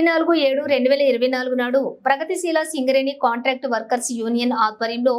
ఇరవై నాలుగు ఏడు రెండు వేల ఇరవై నాలుగు నాడు ప్రగతిశీల సింగరేణి కాంట్రాక్ట్ వర్కర్స్ యూనియన్ ఆధ్వర్యంలో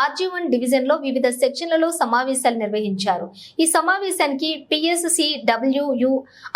ఆర్జీ వన్ డివిజన్లో వివిధ సెక్షన్లలో సమావేశాలు నిర్వహించారు. ఈ సమావేశానికి పిఎస్సి డబ్ల్యూయు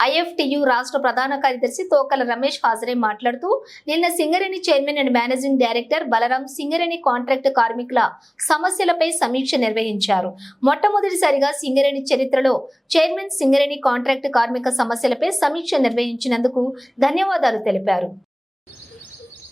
ఐఎఫ్టియు రాష్ట్ర ప్రధాన కార్యదర్శి తోకల రమేష్ హాజరై మాట్లాడుతూ నిన్న Singareni chairman and managing director Balaram Singareni contract కార్మికుల సమస్యలపై సమీక్ష నిర్వహించారు. మొట్టమొదటిసారిగా సింగరేణి చరిత్రలో చైర్మన్ సింగరేణి కాంట్రాక్ట్ కార్మిక సమస్యలపై సమీక్ష నిర్వహించినందుకు ధన్యవాదాలు తెలిపారు.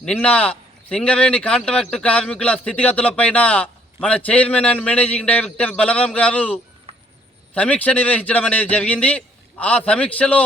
నిన్న సింగరేణి కాంట్రాక్టు కార్మికుల స్థితిగతులపైన మన chairman and managing director Balaram గారు సమీక్ష నిర్వహించడం అనేది జరిగింది. ఆ సమీక్షలో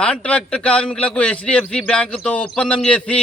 కాంట్రాక్ట్ కార్మికులకు హెచ్డిఎఫ్సి బ్యాంకుతో ఒప్పందం చేసి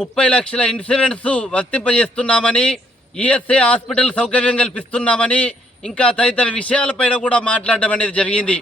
ముప్పై లక్షల ఇన్సూరెన్స్ వర్తింపజేస్తున్నామని ఈఎస్ఐ హాస్పిటల్ సౌకర్యం కల్పిస్తున్నామని ఇంకా తదితర విషయాలపైన కూడా మాట్లాడడం అనేది జరిగింది.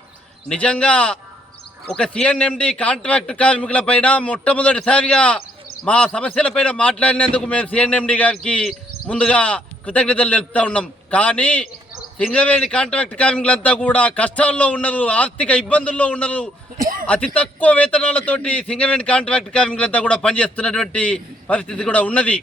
నిజంగా ఒక సిఎన్ఎండి కాంట్రాక్ట్ కార్మికులపైన మొట్టమొదటిసారిగా మా సమస్యలపైన మాట్లాడినందుకు మేము సిఎన్ఎండి గారికి ముందుగా కృతజ్ఞతలు తెలుపుతా ఉన్నాం. కానీ సింగవేణి కాంట్రాక్ట్ కార్మికులంతా కూడా కష్టాల్లో ఉన్నారు ఆర్థిక ఇబ్బందుల్లో ఉన్నారు. అతి తక్కువ వేతనాలతోటి సింగవేణి కాంట్రాక్ట్ కార్మికులంతా కూడా పనిచేస్తున్నటువంటి పరిస్థితి కూడా ఉన్నది.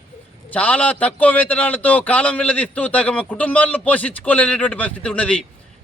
చాలా తక్కువ వేతనాలతో కాలం వెల్లదీస్తూ తమ కుటుంబాలను పోషించుకోలేనటువంటి పరిస్థితి ఉన్నది.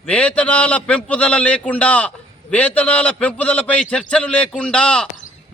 వేతనాల పెంపుదల లేకుండా వేతనాల పెంపుదలపై చర్చలు లేకుండా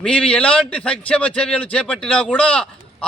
మీరు ఎలాంటి సంక్షేమ చర్యలు చేపట్టినా కూడా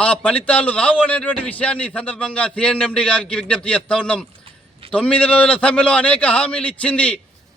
ఆ ఫలితాలు రావు అనేటువంటి విషయాన్ని ఈ సందర్భంగా సిఎన్ఎండి గారికి విజ్ఞప్తి చేస్తూ ఉన్నాం. తొమ్మిది రోజుల సమ్మెలో అనేక హామీలు ఇచ్చింది.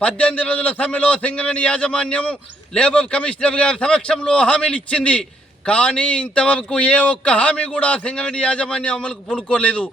పద్దెనిమిది రోజుల సమ్మెలో సింగరేణి యాజమాన్యం లేబర్ కమిషనర్ గారి సమక్షంలో హామీలు ఇచ్చింది. కానీ ఇంతవరకు ఏ ఒక్క హామీ కూడా సింగరేణి యాజమాన్యం అమలుకు పూనుకోలేదు.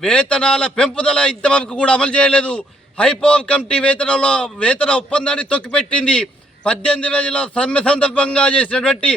వేతనాల పెంపుదల ఇంతవరకు కూడా అమలు చేయలేదు. హైపవర్ కమిటీ వేతనంలో వేతన ఒప్పందాన్ని తొక్కిపెట్టింది. పద్దెనిమిది వేల సమ్మె సందర్భంగా చేసినటువంటి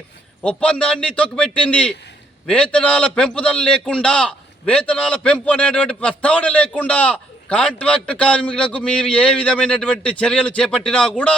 ఒప్పందాన్ని తొక్కిపెట్టింది. వేతనాల పెంపుదల లేకుండా వేతనాల పెంపు అనేటువంటి ప్రస్తావన లేకుండా కాంట్రాక్ట్ కార్మికులకు మీరు ఏ విధమైనటువంటి చర్యలు చేపట్టినా కూడా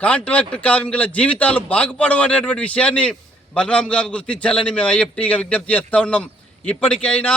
కాంట్రాక్ట్ కార్మికుల జీవితాలు బాగుపడవు అనేటువంటి విషయాన్ని బలరాం గారు గుర్తించాలని మేము ఐఎఫ్టీగా విజ్ఞప్తి చేస్తూ ఉన్నాం. ఇప్పటికైనా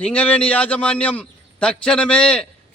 సింగవేణి యాజమాన్యం తక్షణమే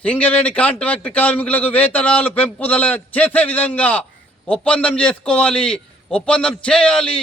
సింగరేణి కాంట్రాక్ట్ కార్మికులకు వేతనాలు పెంపుదల చేసే విధంగా ఒప్పందం చేసుకోవాలి ఒప్పందం చేయాలి.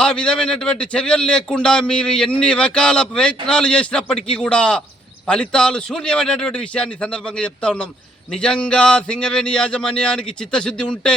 ఆ విధమైనటువంటి చర్యలు లేకుండా మీరు ఎన్ని రకాల ప్రయత్నాలు చేసినప్పటికీ కూడా ఫలితాలు శూన్యమైనటువంటి విషయాన్ని సందర్భంగా చెప్తా ఉన్నాం. నిజంగా సింగరేణి యాజమాన్యానికి చిత్తశుద్ధి ఉంటే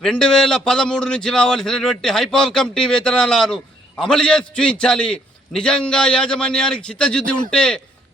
రెండు వేల పదమూడు నుంచి రావాల్సినటువంటి హైపవర్ కమిటీ వేతనాలను అమలు చేసి చూపించాలి. నిజంగా యాజమాన్యానికి చిత్తశుద్ధి ఉంటే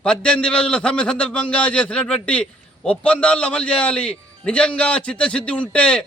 పద్దెనిమిది రోజుల సమ్మె సందర్భంగా చేసినటువంటి ఒప్పందాలను అమలు చేయాలి. నిజంగా చిత్తశుద్ధి ఉంటే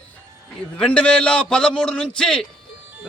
రెండు వేల పదమూడు నుంచి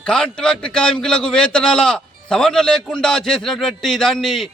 కాంట్రాక్ట్ కార్మికులకు వేతనాల సవరణ లేకుండా చేసినటువంటి దాన్ని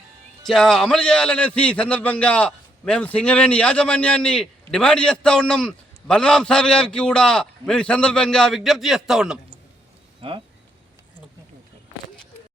చ- అమలు చేయాలనేసి ఈ సందర్భంగా మేము సింగరేణి యాజమాన్యాన్ని డిమాండ్ చేస్తూ ఉన్నాం. బలరాం సాహెబ్ గారికి కూడా మేము ఈ సందర్భంగా విజ్ఞప్తి చేస్తూ ఉన్నాం.